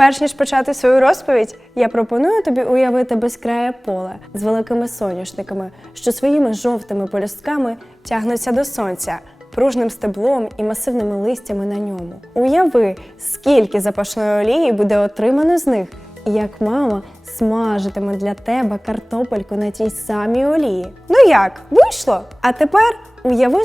Перш ніж почати свою розповідь, я пропоную тобі уявити безкрає поле з великими соняшниками, що своїми жовтими полюстками тягнуться до сонця, пружним стеблом і масивними листями на ньому. Уяви, скільки запашної олії буде отримано з них, і як мама смажитиме для тебе картопельку на тій самій олії. Ну як, вийшло? А тепер уяви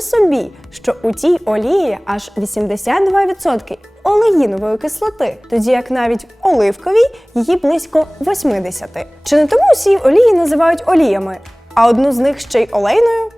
собі, що у тій олії аж 82% олеїнової кислоти, тоді як навіть оливковій її близько 80. Чи не тому усі олії називають оліями, а одну з них ще й олейною?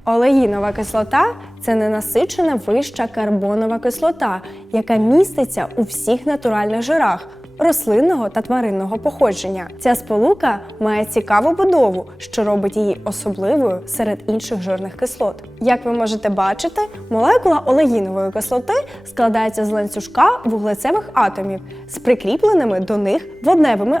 Олеїнова кислота це ненасичена вища карбонова кислота, яка міститься у всіх натуральних жирах рослинного та тваринного походження. Ця сполука має цікаву будову, що робить її особливою серед інших жирних кислот. Як ви можете бачити, молекула олеїнової кислоти складається з ланцюжка вуглецевих атомів з прикріпленими до них водневими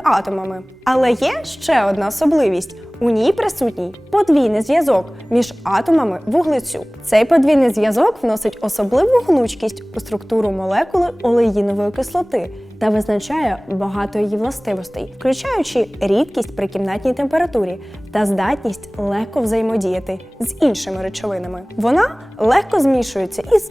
атомами. Але є ще одна особливість. У ній присутній подвійний зв'язок між атомами вуглецю. Цей подвійний зв'язок вносить особливу гнучкість у структуру молекули олеїнової кислоти та визначає багато її властивостей, включаючи рідкість при кімнатній температурі та здатність легко взаємодіяти з іншими речовинами. Вона легко змішується із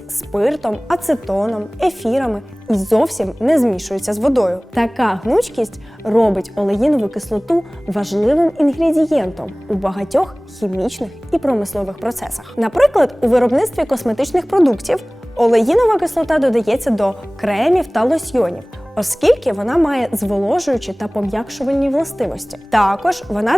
спиртом, ацетоном, ефірами і зовсім не змішується з водою. Така гнучкість робить олеїнову кислоту важливим інгредієнтом у багатьох хімічних і промислових процесах. Наприклад, у виробництві косметичних продуктів олеїнова кислота додається до кремів та лосьйонів. Оскільки вона має зволожуючі та пом'якшувальні властивості. Також вона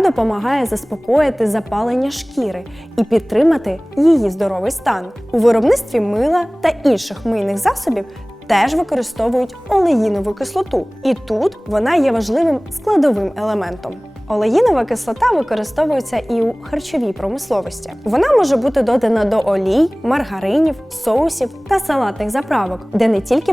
допомагає заспокоїти запалення шкіри і підтримати її здоровий стан. У виробництві мила та інших мийних засобів теж використовують олеїнову кислоту, і тут вона є важливим складовим елементом. Олеїнова кислота використовується і у харчовій промисловості. Вона може бути додана до олій, маргаринів, соусів та салатних заправок, де не тільки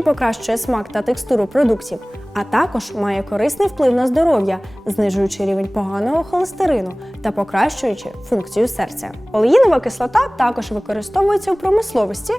покращує смак та текстуру продуктів, а також має корисний вплив на здоров'я, знижуючи рівень поганого холестерину та покращуючи функцію серця. Олеїнова кислота також використовується у промисловості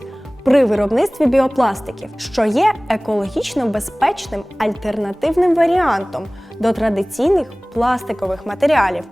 при виробництві біопластиків, що є екологічно безпечним альтернативним варіантом до традиційних пластикових матеріалів.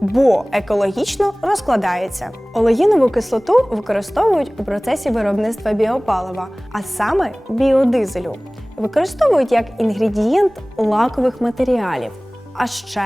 Бо екологічно розкладається. Олеїнову кислоту використовують у процесі виробництва біопалива, а саме біодизелю. Використовують як інгредієнт лакових матеріалів. А ще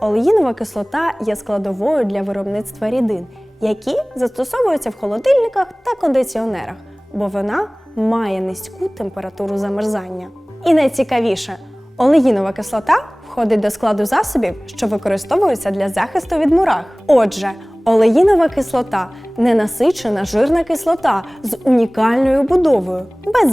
олеїнова кислота є складовою для виробництва рідин, які застосовуються в холодильниках та кондиціонерах, бо вона має низьку температуру замерзання. І найцікавіше, олеїнова кислота входить до складу засобів, що використовуються для захисту від мурах. Отже, олеїнова кислота ненасичена жирна кислота з унікальною будовою, без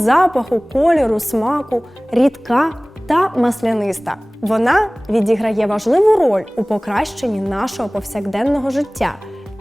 запаху, кольору, смаку, рідка та масляниста. Вона відіграє важливу роль у покращенні нашого повсякденного життя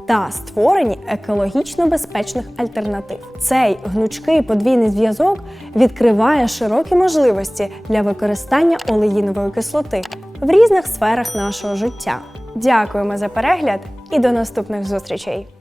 та створенні екологічно безпечних альтернатив. Цей гнучкий подвійний зв'язок відкриває широкі можливості для використання олеїнової кислоти в різних сферах нашого життя. Дякуємо за перегляд і до наступних зустрічей!